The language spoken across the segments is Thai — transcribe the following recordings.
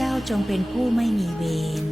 เจ้าจงเป็นผู้ไม่มีเวร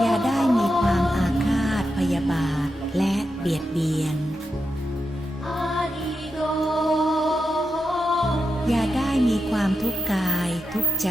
อย่าได้มีความอาฆาตพยาบาทและเบียดเบียน อย่าได้มีความทุกข์กายทุกข์ใจ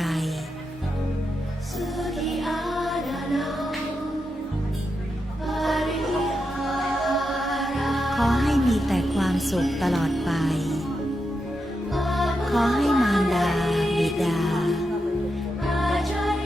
ขอให้มีแต่ความสุขตลอดไป ขอให้มารดาบิดา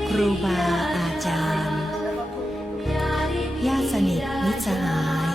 ครูบาอาจารย์ญาติสนิทมิตรสหาย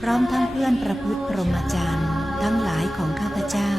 พร้อมทั้งเพื่อนประพฤติพรหมจรรย์ทั้งหลายของข้าพเจ้า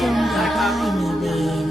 จงอย่าได้มีเวร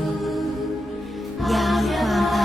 อย่ามีความอา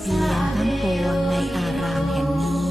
เพียรทั้งปวงในอารามแห่งนี้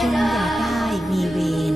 จงอย่าได้มีเวร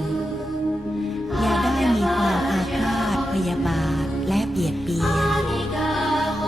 อย่าได้มีความอาฆาตพยาบาทและเบียดเบียน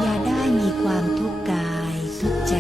อย่าได้มีความทุกข์กายทุกข์ใจ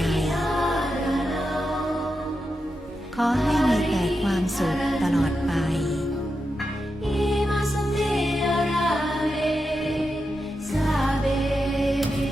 ขอให้มีแต่ความสุขตลอดไป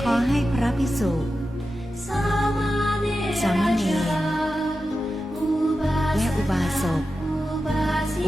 ขอให้พระภิกษุ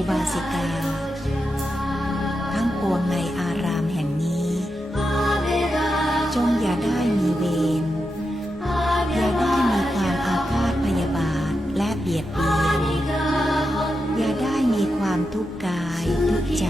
อุบาสิกา ทั้งปวงในอารามแห่งนี้ จงอย่าได้มีเวรอย่าได้มีความอาฆาตพยาบาทและเบียดเบียน อย่าได้มีความทุกข์กายทุกข์ใจ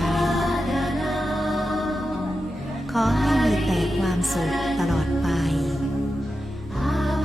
ขอให้มีแต่ความสุขตลอดไป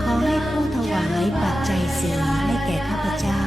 ขอให้ผู้ถวายปัจจัยสีให้แก่ข้าพเจ้า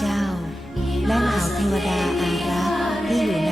เจ้า และเหล่าเทวดาอารักษ์ที่อยู่ใน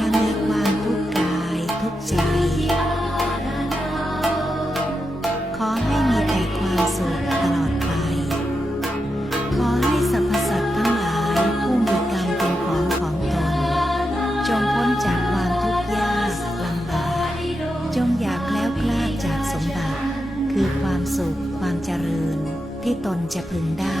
จะพึงได้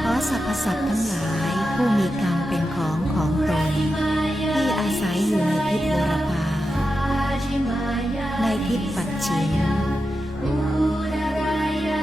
ขอสรรพสัตว์ทั้งหลายผู้มีกรรมเป็นของของตนที่อาศัยอยู่ในทิศบุรพาในทิศปัจฉิม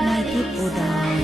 ในทิศอุดร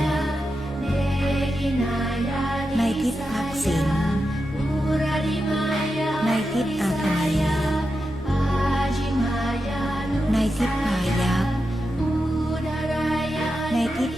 ในทิศพักษิณใน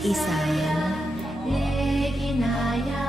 อีสาน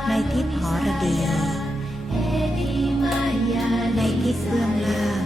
ในทิศหอระดี ในทิศเบื้องล่าง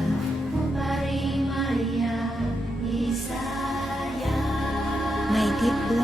ในทิศเบื้อง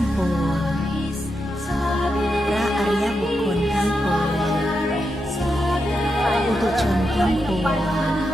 ายทั้งปวงพระอริยบุคคลทั้งปวงปุถุชนทั้งปวง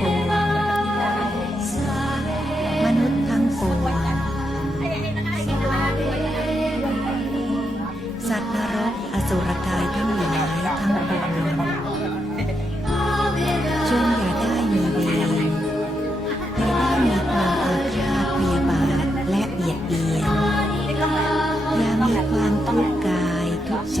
ใจ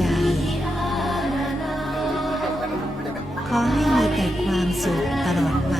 ขอให้มีแต่ความสุขตลอดไป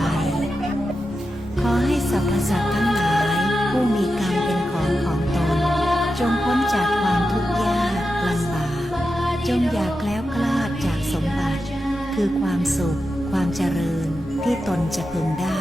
ขอให้สรรพสัตว์ทั้งหลายผู้มีกรรมเป็นของของตน จงพ้นจากความทุกข์ยากลำบาก จงอย่าแคล้วคลาดจากสมบัติ คือความสุข ความเจริญที่ตนจะพึงได้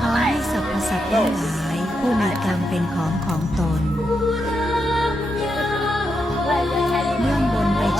ขอให้สรรพสัตว์ทั้งหลายผู้มีกรรมเป็นของของตน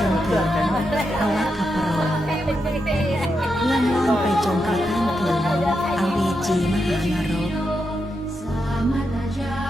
จนถึงพระวัคคพรหมเบื้องล่างไปจนกระทั่งถึงอเวจีมหานรก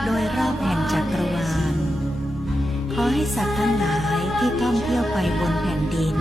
โดยรอบแห่งจักรวาล ขอให้สัตว์ทั้งหลายที่ท่องเที่ยวไปบนแผ่นดิน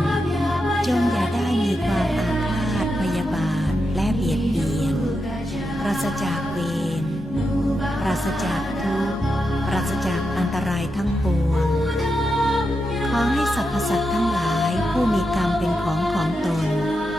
จงอย่าได้มีความอาฆาตพยาบาทและเบียดเบียน ปราศจากเวร ปราศจากทุกข์ ปราศจากอันตรายทั้งปวง ขอให้สรรพสัตว์ทั้งหลายผู้มีกรรมเป็นของของตน